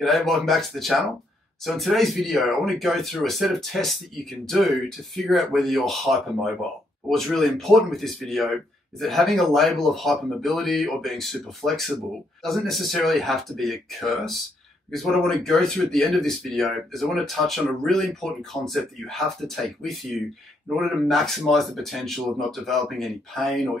G'day welcome back to the channel. So in today's video, I want to go through a set of tests that you can do to figure out whether you're hypermobile. But what's really important with this video is that having a label of hypermobility or being super flexible doesn't necessarily have to be a curse. Because what I want to go through at the end of this video is I want to touch on a really important concept that you have to take with you in order to maximize the potential of not developing any pain or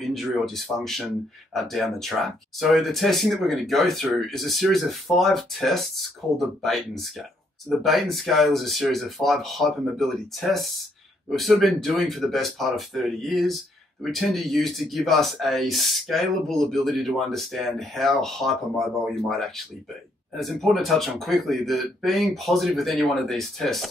injury or dysfunction uh, down the track. So the testing that we're going to go through is a series of five tests called the Beighton scale. So the Beighton scale is a series of five hypermobility tests that we've sort of been doing for the best part of 30 years that we tend to use to give us a scalable ability to understand how hypermobile you might actually be. And it's important to touch on quickly that being positive with any one of these tests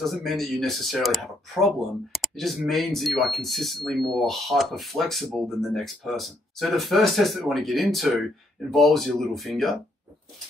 doesn't mean that you necessarily have a problem. It just means that you are consistently more hyper flexible than the next person. So the first test that we want to get into involves your little finger.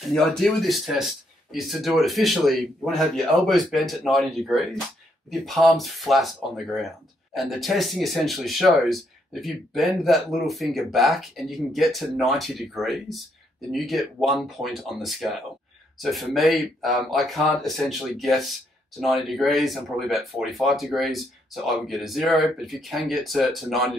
And the idea with this test is to do it officially. You want to have your elbows bent at 90 degrees with your palms flat on the ground. And the testing essentially shows that if you bend that little finger back and you can get to 90 degrees, then you get one point on the scale. So for me, um, I can't essentially get to 90 degrees. I'm probably about 45 degrees, so I would get a zero. But if you can get to, to 90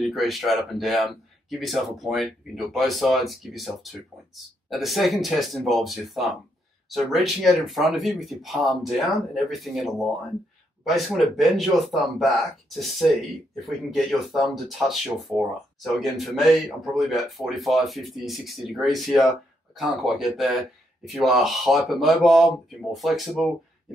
degrees straight up and down, give yourself a point. You can do it both sides, give yourself two points. Now the second test involves your thumb. So reaching out in front of you with your palm down and everything in a line, basically want to bend your thumb back to see if we can get your thumb to touch your forearm. So again, for me, I'm probably about 45, 50, 60 degrees here. I can't quite get there. If you are hypermobile, if you're more flexible, you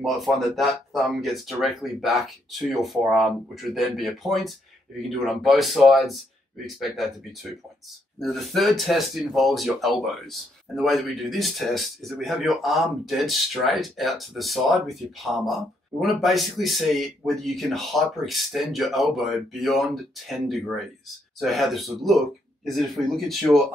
might find that that thumb gets directly back to your forearm, which would then be a point. If you can do it on both sides, we expect that to be two points. Now, the third test involves your elbows. And the way that we do this test is that we have your arm dead straight out to the side with your palm up. We want to basically see whether you can hyperextend your elbow beyond 10 degrees. So how this would look is that if we look at your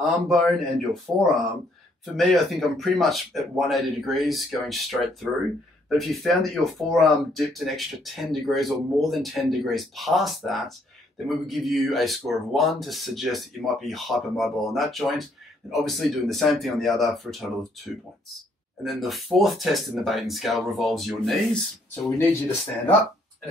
arm bone and your forearm, for me, I think I'm pretty much at 180 degrees going straight through. But if you found that your forearm dipped an extra 10 degrees or more than 10 degrees past that, then we would give you a score of one to suggest that you might be hypermobile on that joint, and obviously doing the same thing on the other for a total of two points. And then the fourth test in the Beighton scale revolves your knees. So we need you to stand up. And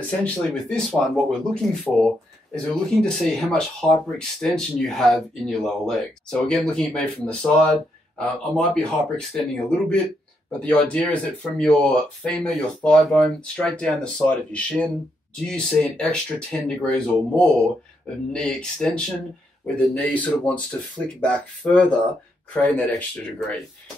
essentially with this one, what we're looking for is we're looking to see how much hyperextension you have in your lower legs. So again, looking at me from the side, uh, I might be hyperextending a little bit, but the idea is that from your femur, your thigh bone, straight down the side of your shin, do you see an extra 10 degrees or more of knee extension where the knee sort of wants to flick back further, creating that extra degree.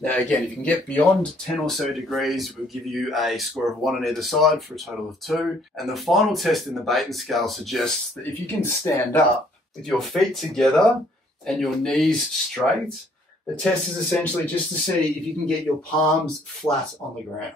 Now again, if you can get beyond 10 or so degrees, we'll give you a score of one on either side for a total of two. And the final test in the Beighton scale suggests that if you can stand up with your feet together and your knees straight, the test is essentially just to see if you can get your palms flat on the ground.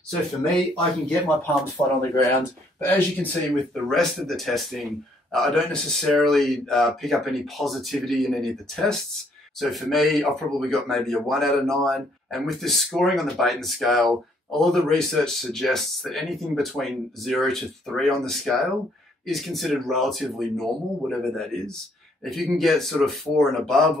So for me, I can get my palms flat on the ground, but as you can see with the rest of the testing, uh, I don't necessarily uh, pick up any positivity in any of the tests. So for me, I've probably got maybe a one out of nine. And with this scoring on the Beighton scale, all of the research suggests that anything between zero to three on the scale is considered relatively normal, whatever that is. If you can get sort of four and above,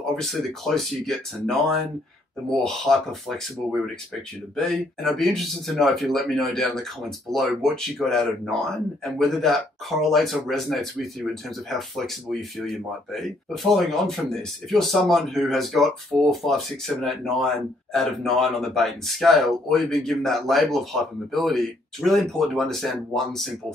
obviously the closer you get to nine, the more hyper flexible we would expect you to be. And I'd be interested to know if you let me know down in the comments below what you got out of nine and whether that correlates or resonates with you in terms of how flexible you feel you might be. But following on from this, if you're someone who has got four, five, six, seven, eight, nine out of nine on the Beighton scale, or you've been given that label of hypermobility, it's really important to understand one simple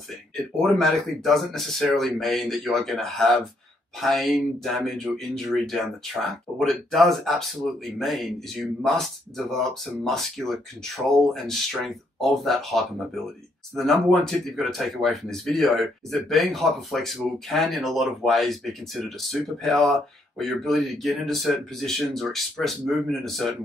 thing. It automatically doesn't necessarily mean that you are going to have pain, damage, or injury down the track. But what it does absolutely mean is you must develop some muscular control and strength of that hypermobility. So the number one tip you've got to take away from this video is that being hyperflexible can in a lot of ways be considered a superpower where your ability to get into certain positions or express movement in a certain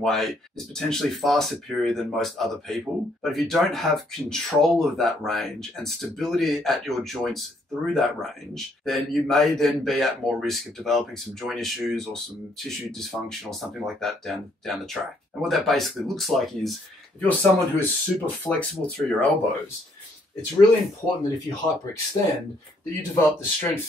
way is potentially far superior than most other people. But if you don't have control of that range and stability at your joints through that range, then you may then be at more risk of developing some joint issues or some tissue dysfunction or something like that down, down the track. And what that basically looks like is if you're someone who is super flexible through your elbows, it's really important that if you hyperextend, that you develop the strength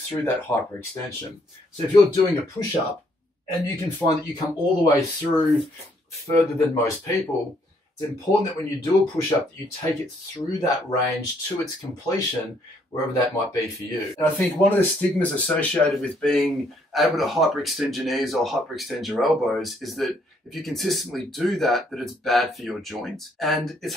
through that hyperextension. So if you're doing a push-up and you can find that you come all the way through further than most people, it's important that when you do a push up that you take it through that range to its completion wherever that might be for you. And I think one of the stigmas associated with being able to hyperextend your knees or hyperextend your elbows is that if you consistently do that, that it's bad for your joints. And it's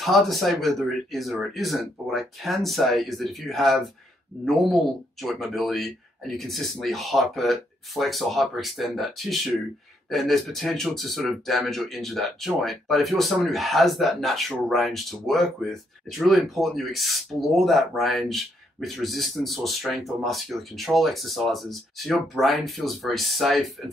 hard to say whether it is or it isn't, but what I can say is that if you have normal joint mobility and you consistently hyper flex or hyperextend that tissue, then there's potential to sort of damage or injure that joint. But if you're someone who has that natural range to work with, it's really important you explore that range with resistance or strength or muscular control exercises so your brain feels very safe and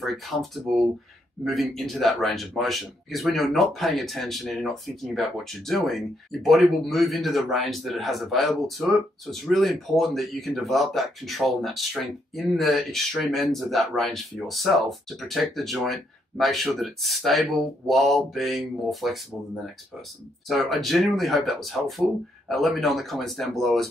very comfortable moving into that range of motion. Because when you're not paying attention and you're not thinking about what you're doing, your body will move into the range that it has available to it. So it's really important that you can develop that control and that strength in the extreme ends of that range for yourself to protect the joint make sure that it's stable while being more flexible than the next person. So I genuinely hope that was helpful. Uh, let me know in the comments down below as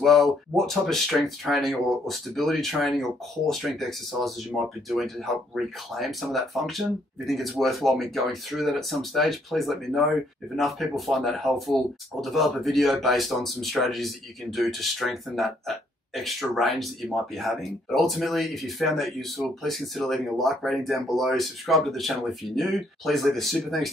well what type of strength training or, or, stability training or core strength exercises you might be doing to help reclaim some of that function. If you think it's worthwhile me going through that at some stage, please let me know. If enough people find that helpful, I'll develop a video based on some strategies that you can do to strengthen that, that extra range that you might be having. But ultimately, if you found that useful, please consider leaving a like rating down below. Subscribe to the channel if you're new. Please leave a super thanks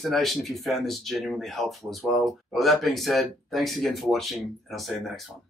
donation if you found this genuinely helpful as well. But with that being said, thanks again for watching, and I'll see you in the next one.